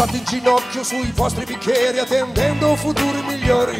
State in ginocchio sui vostri bicchieri attendendo futuri migliori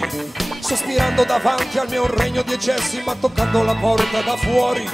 Sospirando davanti al mio regno di eccessi ma toccando la porta da fuori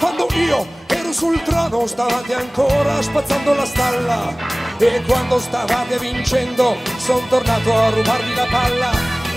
Quando io ero sul trono stavate ancora spazzando la stalla E quando stavate vincendo son tornato a rubarvi la palla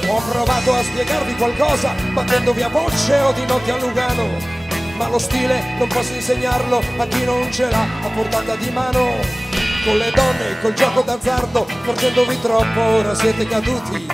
Ho provato a spiegarvi qualcosa battendovi a bocce o di notte a Lugano ma lo stile non posso insegnarlo a chi non ce l'ha a portata di mano. Con le donne, col gioco d'azzardo, porgendovi troppo, ora siete caduti.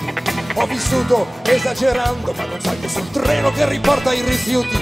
Ho vissuto esagerando, ma non salgo sul treno che riporta i rifiuti.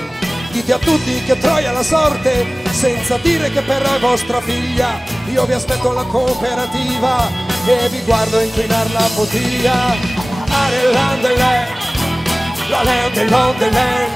Dite a tutti che troia la sorte, senza dire che per la vostra figlia io vi aspetto alla cooperativa e vi guardo inclinar la bottiglia. Arelandele, la dell'Ondeland,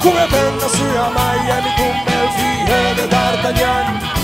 come penna a Miami con Melfi e D'Artagnan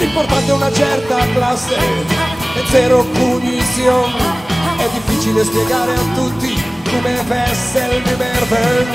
L'importante è una certa classe e zero punizione. È difficile spiegare a tutti come Vessel di Merven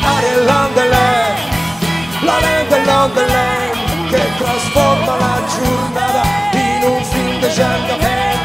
Ariel la land dell'Onderland Che trasforma la giornata in un film di Jean Gabin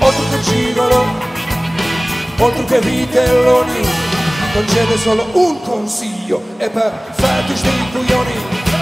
Oltre che gigolo, oltre che vitelloni concede solo un consiglio e per farti sti coglioni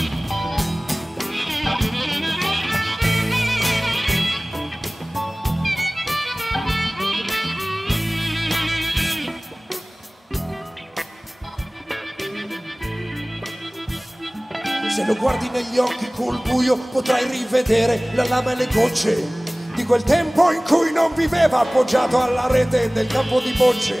Se lo guardi negli occhi col buio potrai rivedere la lama e le gocce di quel tempo in cui non viveva appoggiato alla rete del campo di bocce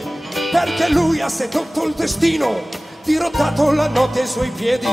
perché lui ha sedotto il destino dirottato la notte ai suoi piedi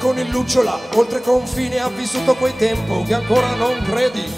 con il lucciola oltre confine ha vissuto quel tempo che ancora non credi.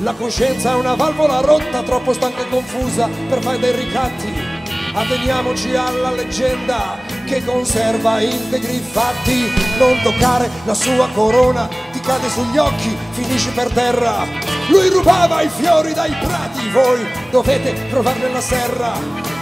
La coscienza è una valvola rotta troppo stanca e confusa per fare dei ricatti Atteniamoci alla leggenda che conserva integri fatti. Non toccare la sua corona, ti cade sugli occhi, finisci per terra. Lui rubava i fiori dai prati, voi dovete trovarne la serra.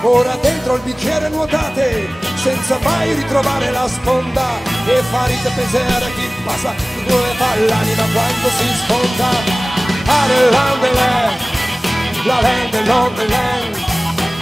Ora dentro il bicchiere nuotate, senza mai ritrovare la sponda. E farite pesare chi passa, dove fa l'anima quando si sfonda. Adelante, la land, the land, the land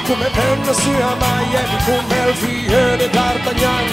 come Tennessee a Miami, come Alfiere D'Artagnan.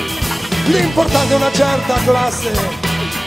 L'importante è una certa classe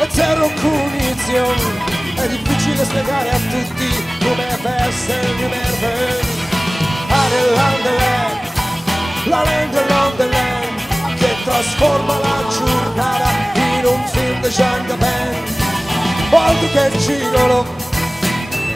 e zero punizioni. È difficile spiegare a tutti come Fessel di Merven. Adelandele, la land London che trasforma la giornata in un film di Jean Gabin. Altro che gigolo,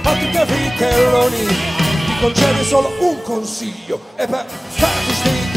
altro che vitelloni concede solo un consiglio e per farti sti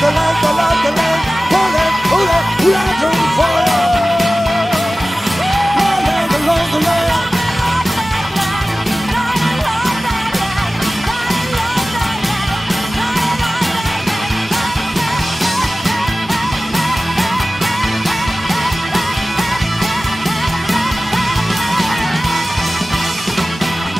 the line, the line, the line. Pull it, pull it, pull it.